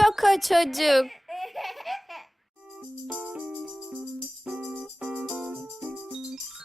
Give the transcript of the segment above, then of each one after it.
şaka çocuk.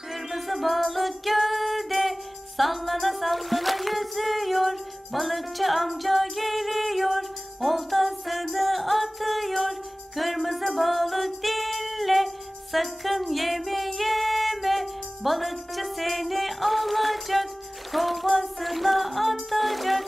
Kırmızı balık gölde sallana sallana yüzüyor. Balıkçı amca geliyor, oltasını atıyor. Kırmızı balık dinle, sakın yeme yeme. Balıkçı seni alacak, kovasına atacak.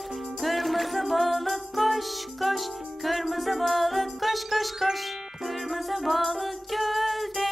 Balık gölde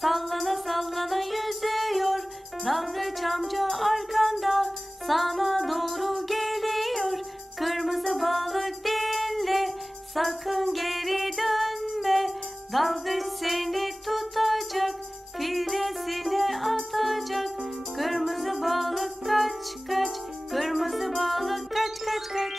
sallana sallana yüzüyor. Dalgıç amca arkanda sana doğru geliyor. Kırmızı balık dinle sakın geri dönme. Dalgıç seni tutacak filesine atacak. Kırmızı balık kaç kaç kırmızı balık kaç kaç kaç.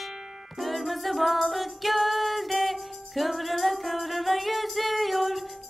Kırmızı balık gölde kıvrıla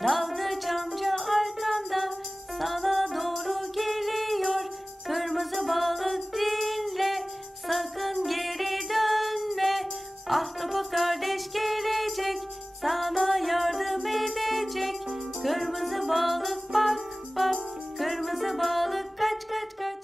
yüzüyor. Dalgıç amca arkanda sana doğru geliyor. Kırmızı balık dinle sakın geri dönme. Ahtapot kardeş gelecek sana yardım edecek. Kırmızı balık bak bak kırmızı balık kaç kaç kaç.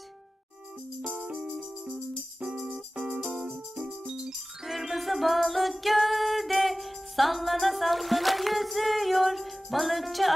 Kırmızı balık gölde sallana sallana yüzüyor.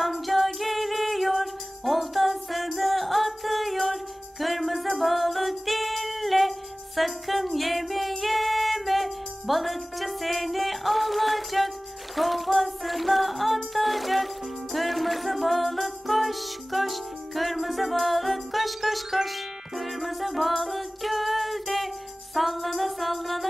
Amca geliyor, oltasını atıyor. Kırmızı balık dinle, sakın yeme yeme. Balıkçı seni alacak, kovasına atacak. Kırmızı balık koş koş, kırmızı balık koş koş koş. Kırmızı balık gölde sallana sallana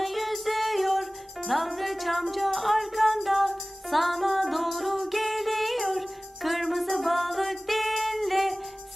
yüzüyor. Dalgıç amca arkanda sana doğru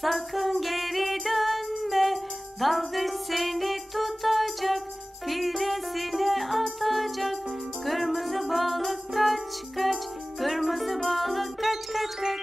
sakın geri dönme. Dalgıç seni tutacak filesine atacak. Kırmızı balık kaç kaç kırmızı balık kaç kaç kaç.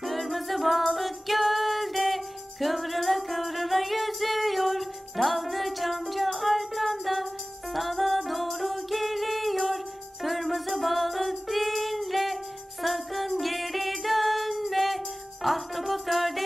Kırmızı balık gölde kıvrıla kıvrıla yüzüyor. Dalgıç amca arkanda sana doğru geliyor. Kırmızı balık dinle sakın geri dönme. Ahtapot gelecek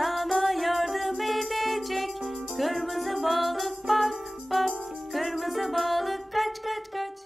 sana yardım edecek. Kırmızı balık bak bak kırmızı balık kaç kaç kaç.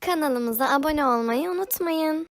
Kanalımıza abone olmayı unutmayın.